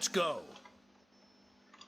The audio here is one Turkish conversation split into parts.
Let's go.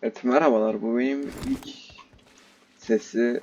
Evet merhabalar bu benim ilk sesli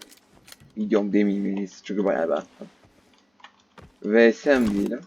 videom demeyeyim en iyisi çünkü bayağı bir attım. VSM diyelim.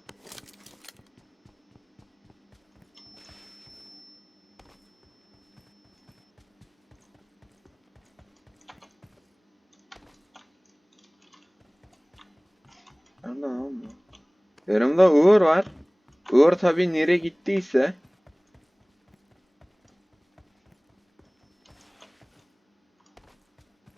Anam. Yanımda Uğur var. Uğur tabi nereye gittiyse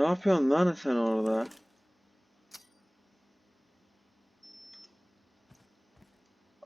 Ne yapıyorsun lan sen orada?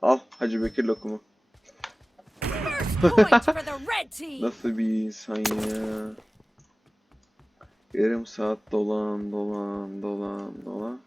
Al Hacı Bekir lokumu. Nasıl bir insan ya? Yarım saat dolan dolan dolan dolan.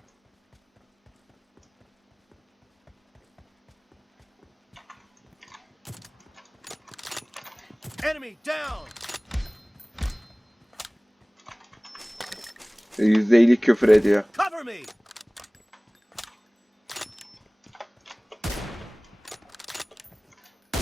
Enemy down. %50 küfür ediyor. Cover me.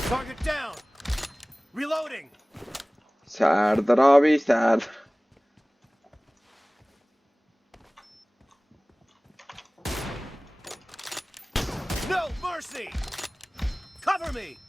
Target down. Reloading. Serdar abi Serdar. No mercy. Cover me.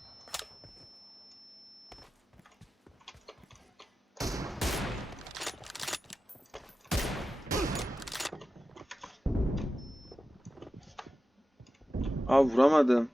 Aa vuramadım.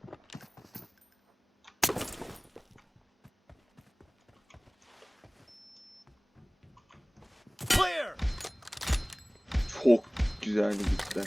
Çok güzel gitti.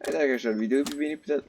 Evet arkadaşlar videoyu bir beğenip de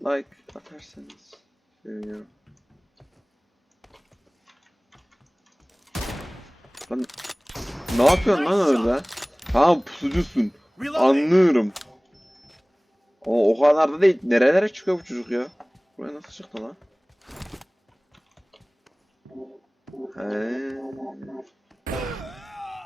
like atarsanız seviniyorum. Lan ne yapıyorsun lan orada? Ha pusucusun. Anlıyorum. O, o kadar da değil. Nerelere çıkıyor bu çocuk ya? Buraya nasıl çıktı lan? He.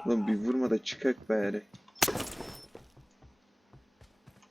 Lan bir vurma da çıkak bari.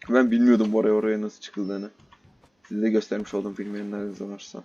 Ben bilmiyordum oraya oraya nasıl çıkıldığını. Size göstermiş oldum bilmeyenler de varsa.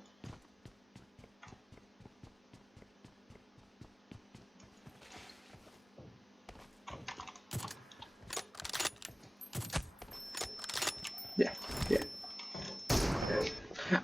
Gel, gel.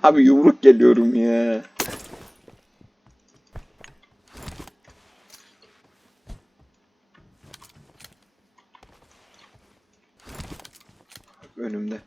Abi yumruk geliyorum ya. Önümde.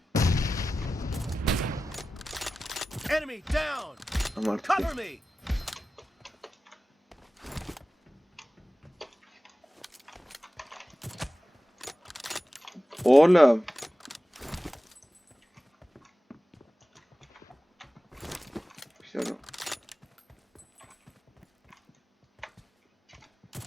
Enemy down. Ama artık Cover me. Oğlum. Güzel o.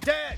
Dead.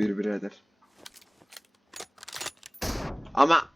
Buyur birader. Ama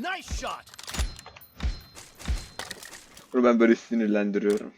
Nice shot. bunu ben böyle sinirlendiriyorum.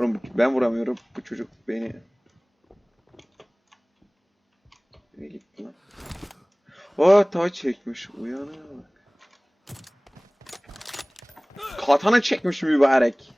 Oğlum ben vuramıyorum. Bu çocuk beni... Beni gitti lan. Aa ta çekmiş. Uyanığa bak. Katana çekmiş mübarek.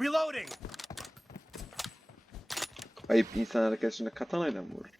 Reloading. Ayıp insan arkadaşına katanayla mı vurur?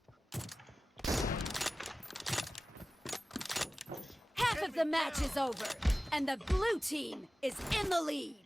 Half of the match is over. And the blue team is in the lead.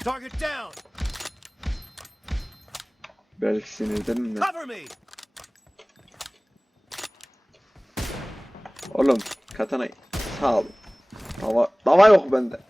Target down. Belki sinirden de. Cover me. Oğlum katana sağ ol. Dava, dava yok bende.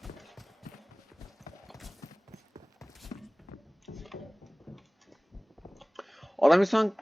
Adam insan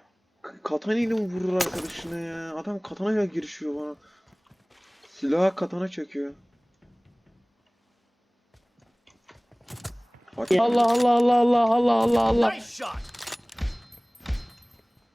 katana ile mi vurur arkadaşına ya? Adam katanayla girişiyor bana. Silaha katana çekiyor. Hak- Allah Allah Allah Allah Allah Allah Allah.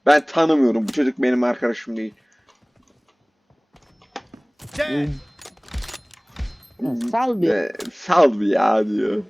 Ben tanımıyorum. Bu çocuk benim arkadaşım değil. Dead. Sal bir. Ee, sal bir ya diyor.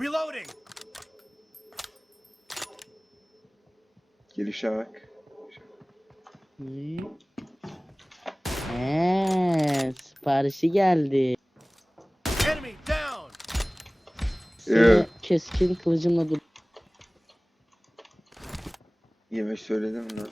Reloading. Gelişe bak. Eee, siparişi geldi. Enemy down. Seni Evet. keskin kılıcımla dur. Yemek söyledim mi?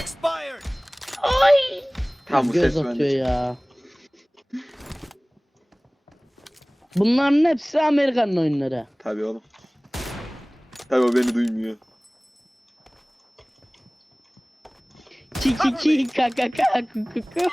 Expired. Tam bu Göz ses atıyor bende. ya. Bunların hepsi Amerikan oyunları. Tabii oğlum. Tabii o beni duymuyor. Ki ki ki ka ka ka ku ku ku.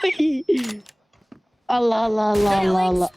Allah Allah Allah Allah Allah.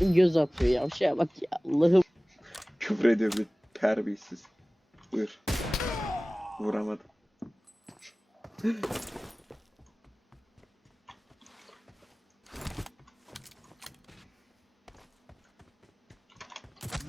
Göz atıyor ya. Şeye bak ya. Allah'ım. Küfür ediyor bir terbiyesiz. Buyur. Vuramadım.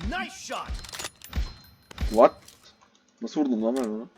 Nice shot. What? Nasıl vurdum lan ben onu?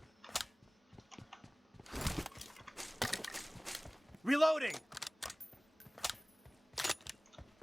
Reloading.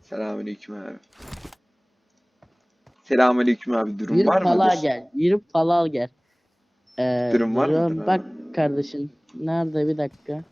Selamünaleyküm abi. Selamünaleyküm abi. Durum Yürü var mı? pala gel. Yürü pala gel. Ee, Durum var mıdır durum- Bak kardeşim. Nerede bir dakika.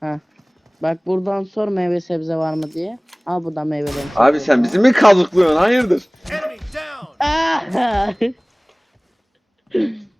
Ha. Bak buradan sor meyve sebze var mı diye. Al buradan meyvelerini. Abi sen bizi mi kazıklıyorsun? Hayırdır? Enemy down. Ah!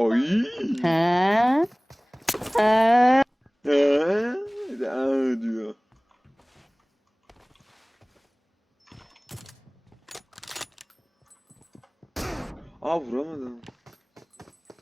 Oy. Ha? Ha? Ee, Aa, diyor. Aa vuramadım.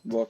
Bak.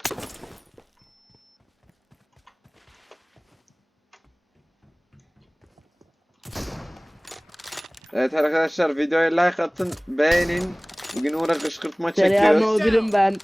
Evet arkadaşlar videoya like atın, beğenin. Bugün uğra kışkırtma çekiyoruz. öldürün ben.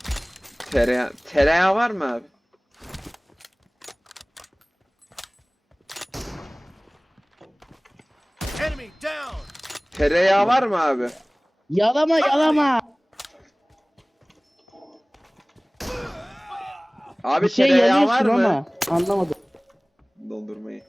Tereyağı, tereyağı var mı abi? Enemy down. Tereyağı var mı abi? Yalama yalama. Abi Bir şey tereyağı var yanıyorsun mı? ama. Anlamadım. Dondurmayı.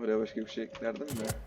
Oraya başka bir şey eklerdim de.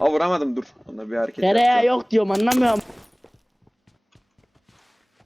Aa vuramadım dur. Ona bir hareket Tereyağı yapacağım. yok diyorum anlamıyorum.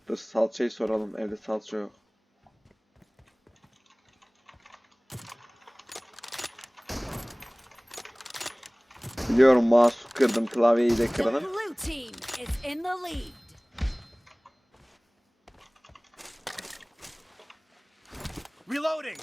Dur salçayı soralım. Evde salça yok. Biliyorum mouse kırdım klavyeyi de The kırdım. blue team is in the lead. Reloading.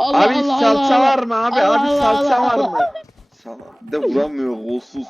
Allah Abi Allah salça Allah. var mı abi? Allah abi Allah salça Allah var Allah. mı? Sal bir de vuramıyor golsuz.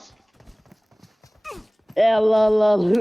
Ey Allah Allah Allah.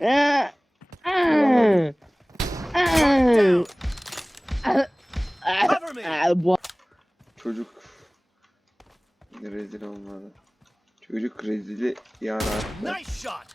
Ee, ee, ee. Cover me. Ee, Bu Çocuk rezil olmadı. Çocuk rezili yarattı. Nice shot.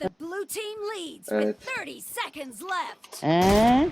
The blue team leads Evet. with 30 seconds left. Ee?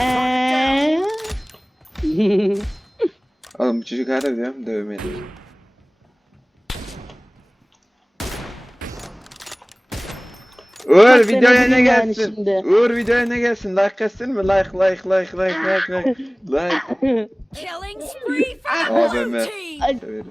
Ee? Oğlum bu çocuk hala diyorum dövmeli. Uğur Bak seni videoya ne bileyim yani gelsin? şimdi. Uğur videoya ne gelsin? Like gelsin mi? Like like like like like like. like. Killing spree for the AVM. blue team. Ay. Severiz.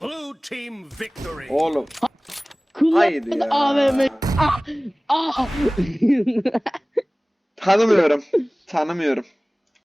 Blue team victory. Oğlum Kullanmadı ya. AVM. Ah! Ah! Tanımıyorum. Tanımıyorum.